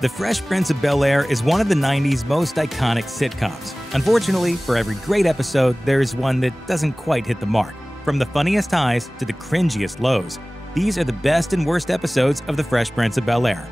The Fresh Prince of Bel Air is one of the 90s most iconic sitcoms. Unfortunately, for every great episode, there's one that doesn't quite hit the mark. From the funniest highs to the cringiest lows, these are the best and worst episodes of The Fresh Prince of Bel Air.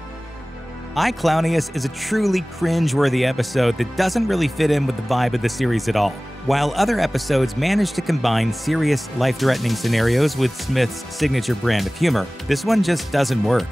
I, Clownius is a truly cringe-worthy episode that doesn't really fit in with the vibe of the series at all. While other episodes manage to combine serious, life-threatening scenarios with Smith's signature brand of humor, this one just doesn't work.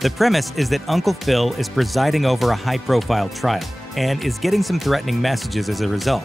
The premise is that Uncle Phil is presiding over a high profile trial and is getting some threatening messages as a result.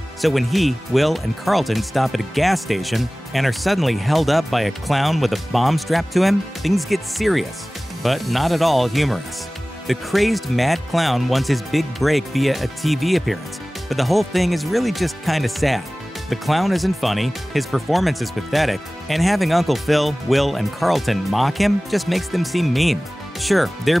So when he, Will, and Carlton stop at a gas station and are suddenly held up by a clown with a bomb strapped to him, things get serious, but not at all humorous. The crazed mad clown wants his big break via a TV appearance, but the whole thing is really just kinda sad. The clown isn't funny, his performance is pathetic, and having Uncle Phil, Will, and Carlton mock him just makes them seem mean. Sure, they're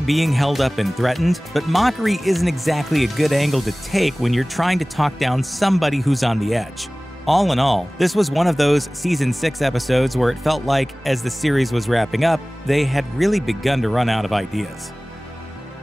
being held up and threatened, but mockery isn't exactly a good angle to take when you're trying to talk down somebody who's on the edge. All in all, this was one of those season 6 episodes where it felt like, as the series was wrapping up, they had really begun to run out of ideas.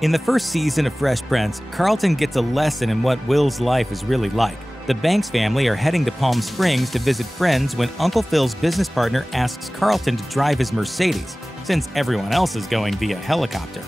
In the first season of Fresh Prince, Carlton gets a lesson in what Will's life is really like. The Banks family are heading to Palm Springs to visit friends when Uncle Phil's business partner asks Carlton to drive his Mercedes, since everyone else is going via helicopter.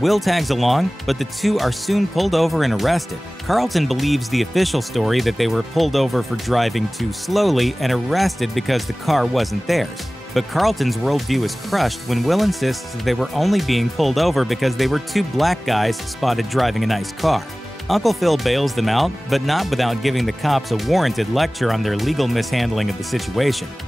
Will tags along, but the two are soon pulled over and arrested. Carlton believes the official story that they were pulled over for driving too slowly and arrested because the car wasn't theirs. But Carlton's worldview is crushed when Will insists that they were only being pulled over because they were two black guys spotted driving a nice car. Uncle Phil bails them out, but not without giving the cops a warranted lecture on their legal mishandling of the situation.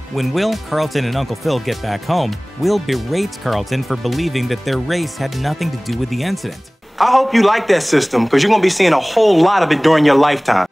When Will, Carlton, and Uncle Phil get back home, Will berates Carlton for believing that their race had nothing to do with the incident. I hope you like that system, because you're going to be seeing a whole lot of it during your lifetime.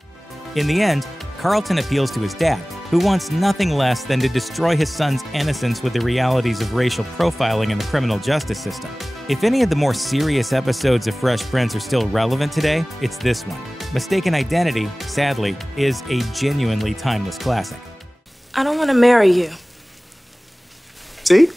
In the end, Carlton appeals to his dad, who wants nothing less than to destroy his son's innocence with the realities of racial profiling in the criminal justice system. If any of the more serious episodes of Fresh Prince are still relevant today, it's this one. Mistaken Identity, sadly, is a genuinely timeless classic. I don't want to marry you. See?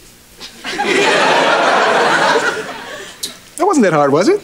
that wasn't that hard, was it?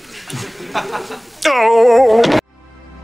oh!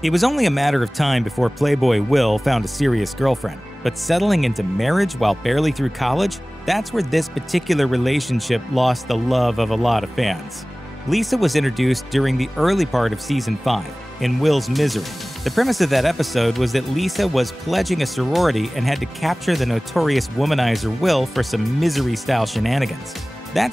It was only a matter of time before Playboy Will found a serious girlfriend, but settling into marriage while barely through college that's where this particular relationship lost the love of a lot of fans. Lisa was introduced during the early part of season 5, in Will's Misery. The premise of that episode was that Lisa was pledging a sorority and had to capture the notorious womanizer Will for some misery style shenanigans. That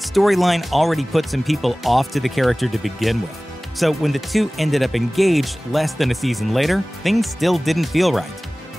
storyline already put some people off to the character to begin with. So when the two ended up engaged less than a season later, things still didn't feel right.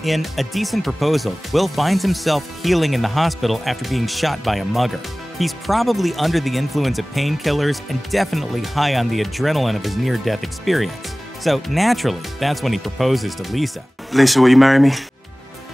In A Decent Proposal, Will finds himself healing in the hospital after being shot by a mugger. He's probably under the influence of painkillers and definitely high on the adrenaline of his near death experience. So naturally, that's when he proposes to Lisa. Lisa, will you marry me?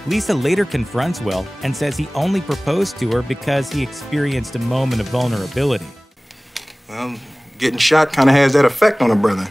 Lisa later confronts Will and says he only proposed to her because he experienced a moment of vulnerability. Well, getting shot kind of has that effect on a brother.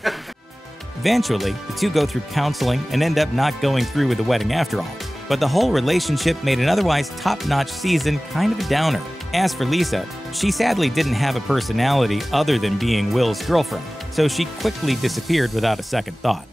Eventually, the two go through counseling and end up not going through with the wedding after all. But the whole relationship made an otherwise top notch season kind of a downer. As for Lisa, she sadly didn't have a personality other than being Will's girlfriend, so she quickly disappeared without a second thought.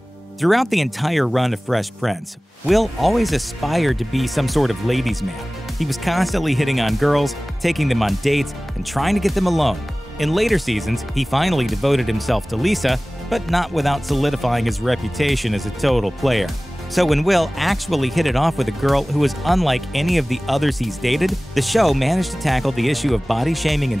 Throughout the entire run of Fresh Prince, Will always aspired to be some sort of ladies' man. He was constantly hitting on girls, taking them on dates, and trying to get them alone. In later seasons, he finally devoted himself to Lisa, but not without solidifying his reputation as a total player. So when Will actually hit it off with a girl who was unlike any of the others he's dated, the show managed to tackle the issue of body shaming and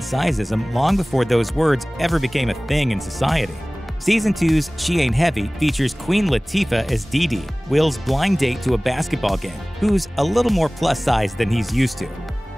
sizeism long before those words ever became a thing in society. Season 2's She Ain't Heavy features Queen Latifah as Dee Dee, Will's blind date to a basketball game, who's a little more plus size than he's used to.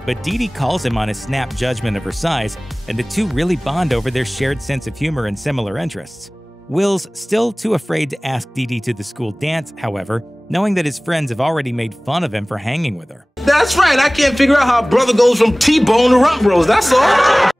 But Dee Dee calls him on his snap judgment of her size, and the two really bond over their shared sense of humor and similar interests. Will's still too afraid to ask Dee Dee to the school dance, however, knowing that his friends have already made fun of him for hanging with her. That's right, I can't figure out how a brother goes from T-bone to rump bros, that's all.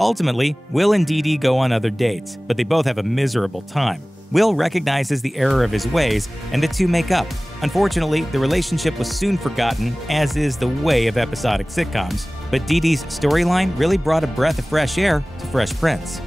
Ultimately, Will and Dee Dee go on other dates, but they both have a miserable time. Will recognizes the error of his ways, and the two make up. Unfortunately, the relationship was soon forgotten, as is the way of episodic sitcoms, but Dee Dee's storyline really brought a breath of fresh air to Fresh Prince.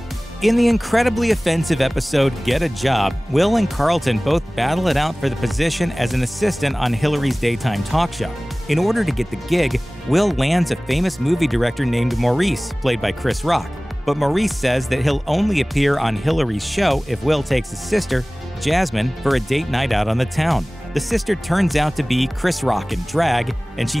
In the incredibly offensive episode Get a Job, Will and Carlton both battle it out for the position as an assistant on Hillary's daytime talk show. In order to get the gig, Will lands a famous movie director named Maurice, played by Chris Rock. But Maurice says that he'll only appear on Hillary's show if Will takes his sister, Jasmine, for a date night out on the town. The sister turns out to be Chris Rock in drag, and she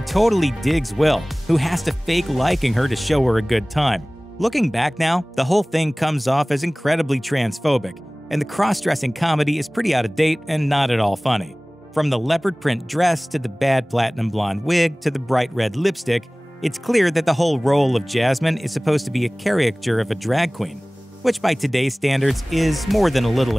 totally digs Will, who has to fake liking her to show her a good time. Looking back now, the whole thing comes off as incredibly transphobic, and the cross dressing comedy is pretty out of date and not at all funny. From the leopard print dress to the bad platinum blonde wig to the bright red lipstick, it's clear that the whole role of Jasmine is supposed to be a caricature of a drag queen, which by today's standards is more than a little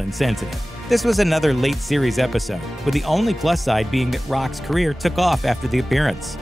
insensitive. This was another late series episode, with the only plus side being that Rock's career took off after the appearance.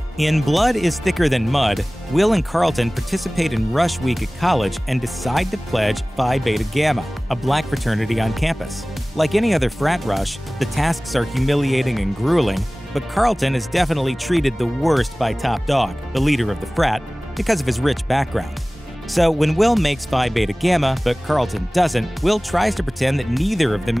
In Blood is Thicker Than Mud, Will and Carlton participate in Rush Week at college and decide to pledge Phi Beta Gamma, a black fraternity on campus. Like any other frat rush, the tasks are humiliating and grueling, but Carlton is definitely treated the worst by Top Dog, the leader of the frat, because of his rich background. So when Will makes Phi Beta Gamma, but Carlton doesn't, Will tries to pretend that neither of them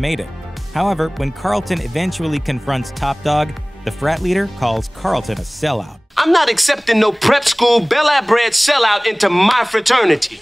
made it. However, when Carlton eventually confronts Top Dog, the frat leader calls Carlton a sellout. I'm not accepting no prep school Bel Air bred sellout into my fraternity.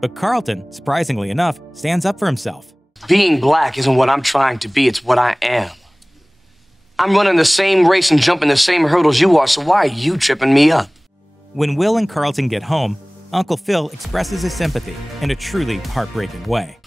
But Carlton, surprisingly enough, stands up for himself. Being black isn't what I'm trying to be, it's what I am. I'm running the same race and jumping the same hurdles you are, so why are you tripping me up? When Will and Carlton get home, Uncle Phil expresses his sympathy in a truly heartbreaking way.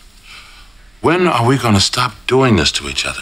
When are we going to stop doing this to each other?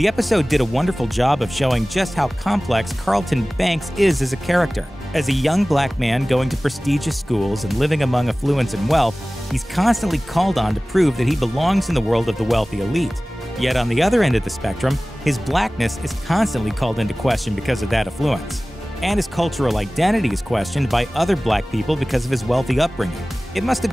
The episode did a wonderful job of showing just how complex Carlton Banks is as a character. As a young black man going to prestigious schools and living among affluence and wealth, he's constantly called on to prove that he belongs in the world of the wealthy elite. Yet on the other end of the spectrum, his blackness is constantly called into question because of that affluence. And his cultural identity is questioned by other black people because of his wealthy upbringing. It must have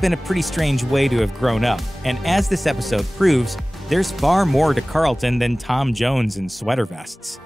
been a pretty strange way to have grown up, and as this episode proves, there's far more to Carlton than Tom Jones in sweater vests.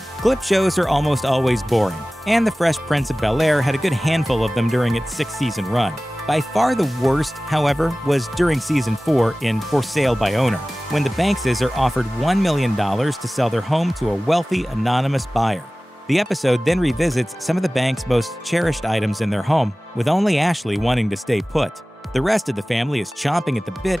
Clip shows are almost always boring, and The Fresh Prince of Bel Air had a good handful of them during its six season run. By far the worst, however, was during season 4 in For Sale by Owner, when the Bankses are offered $1 million to sell their home to a wealthy, anonymous buyer. The episode then revisits some of the Banks' most cherished items in their home, with only Ashley wanting to stay put. The rest of the family is chomping at the bit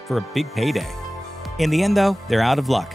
for a big payday. In the end, though, they're out of luck.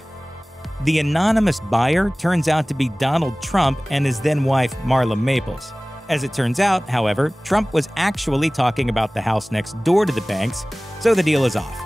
The anonymous buyer turns out to be Donald Trump and his then wife, Marla Maples. As it turns out, however, Trump was actually talking about the house next door to the Banks, so the deal is off.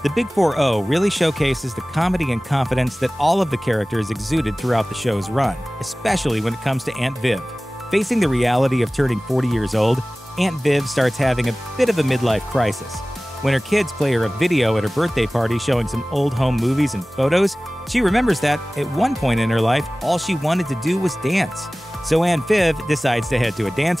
The Big 4 0 really showcases the comedy and confidence that all of the characters exuded throughout the show's run, especially when it comes to Aunt Viv. Facing the reality of turning 40 years old, Aunt Viv starts having a bit of a midlife crisis. When her kids play her a video at her birthday party showing some old home movies and photos, she remembers that, at one point in her life, all she wanted to do was dance. So Aunt Viv decides to head to a dance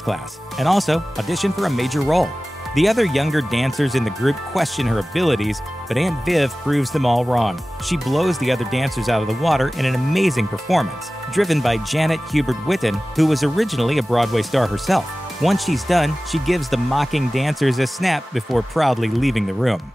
class, and also audition for a major role. The other younger dancers in the group question her abilities, but Aunt Viv proves them all wrong. She blows the other dancers out of the water in an amazing performance, driven by Janet Hubert Whitten, who was originally a Broadway star herself. Once she's done, she gives the mocking dancers a snap before proudly leaving the room.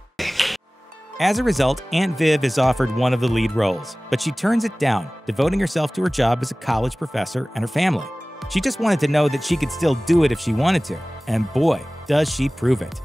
As a result, Aunt Viv is offered one of the lead roles, but she turns it down, devoting herself to her job as a college professor and her family. She just wanted to know that she could still do it if she wanted to, and boy, does she prove it.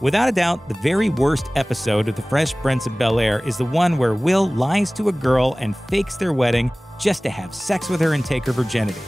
Without a doubt, the very worst episode of The Fresh Prince of Bel Air is the one where Will lies to a girl and fakes their wedding just to have sex with her and take her virginity.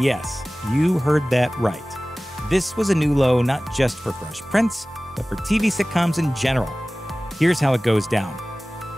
Yes, you heard that right. This was a new low not just for Fresh Prince, but for TV sitcoms in general. Here's how it goes down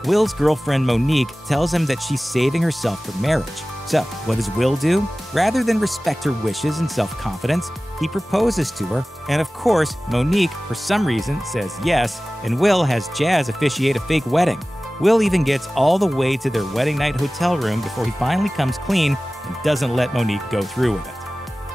Will's girlfriend Monique tells him that she's saving herself for marriage. So, what does Will do? Rather than respect her wishes and self confidence, he proposes to her, and of course, Monique, for some reason, says yes, and Will has Jazz officiate a fake wedding. Will even gets all the way to their wedding night hotel room before he finally comes clean and doesn't let Monique go through with it.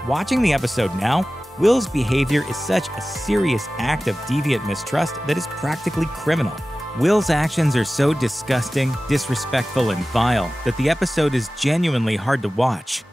Watching the episode now, Will's behavior is such a serious act of deviant mistrust that is practically criminal. Will's actions are so disgusting, disrespectful, and vile that the episode is genuinely hard to watch.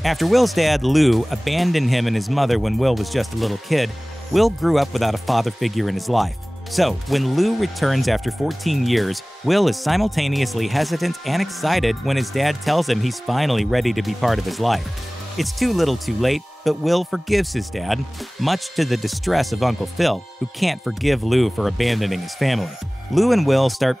After Will's dad, Lou, abandoned him and his mother when Will was just a little kid, Will grew up without a father figure in his life. So, when Lou returns after 14 years, Will is simultaneously hesitant and excited when his dad tells him he's finally ready to be part of his life. It's too little too late, but Will forgives his dad, much to the distress of Uncle Phil, who can't forgive Lou for abandoning his family. Lou and Will start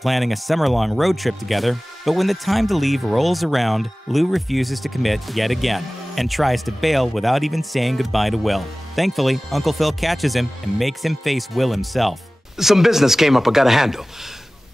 planning a summer long road trip together, but when the time to leave rolls around, Lou refuses to commit yet again and tries to bail without even saying goodbye to Will. Thankfully, Uncle Phil catches him and makes him face Will himself. Some business came up I gotta handle.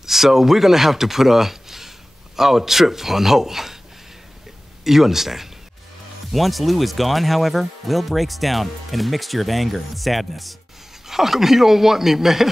So we're gonna have to put uh, our trip on hold. You understand? Once Lou is gone, however, Will breaks down in a mixture of anger and sadness. How come you don't want me, man?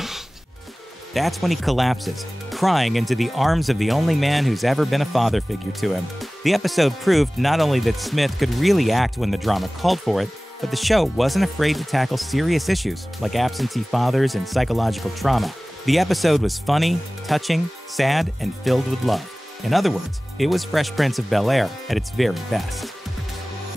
That's when he collapses, crying into the arms of the only man who's ever been a father figure to him. The episode proved not only that Smith could really act when the drama called for it, but the show wasn't afraid to tackle serious issues like absentee fathers and psychological trauma. The episode was funny, touching, sad, and filled with love. In other words, it was Fresh Prince of Bel Air at its very best.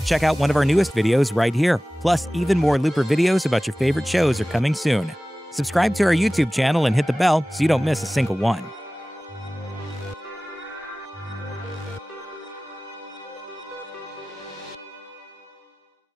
Check out one of our newest videos right here. Plus, even more Looper videos about your favorite shows are coming soon. Subscribe to our YouTube channel and hit the bell so you don't miss a single one.